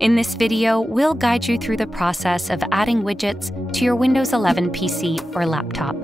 In this video, we'll guide you through the process of adding widgets to your Windows 11 PC or laptop.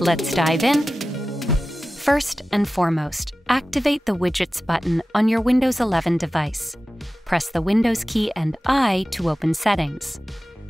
Let's dive in. First and foremost, activate the Widgets button on your Windows 11 device. Press the Windows key and I to open Settings.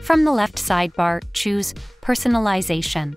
From the left sidebar, choose Personalization.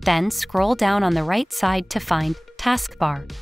Then scroll down on the right side to find Taskbar.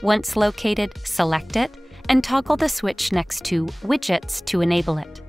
Once located, select it and toggle the switch next to Widgets to enable it.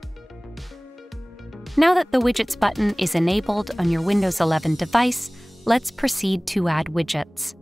Now that the Widgets button is enabled on your Windows 11 device, let's proceed to add widgets.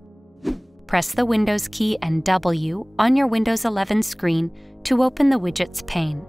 Press the Windows key and W on your Windows 11 screen to open the Widgets pane.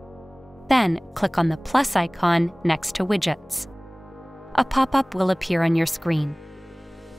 Then click on the plus icon next to Widgets. A pop-up will appear on your screen.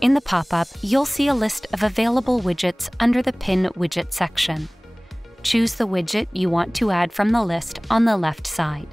In the pop-up, you'll see a list of available widgets under the Pin Widget section choose the widget you want to add from the list on the left side.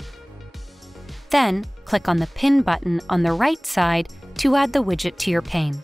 Then, click on the Pin button on the right side to add the widget to your pane.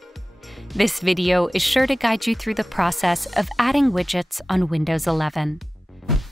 This video is sure to guide you through the process of adding widgets on Windows 11.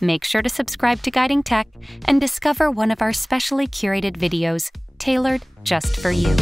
Make sure to subscribe to Guiding Tech and discover one of our specially curated videos tailored just for you.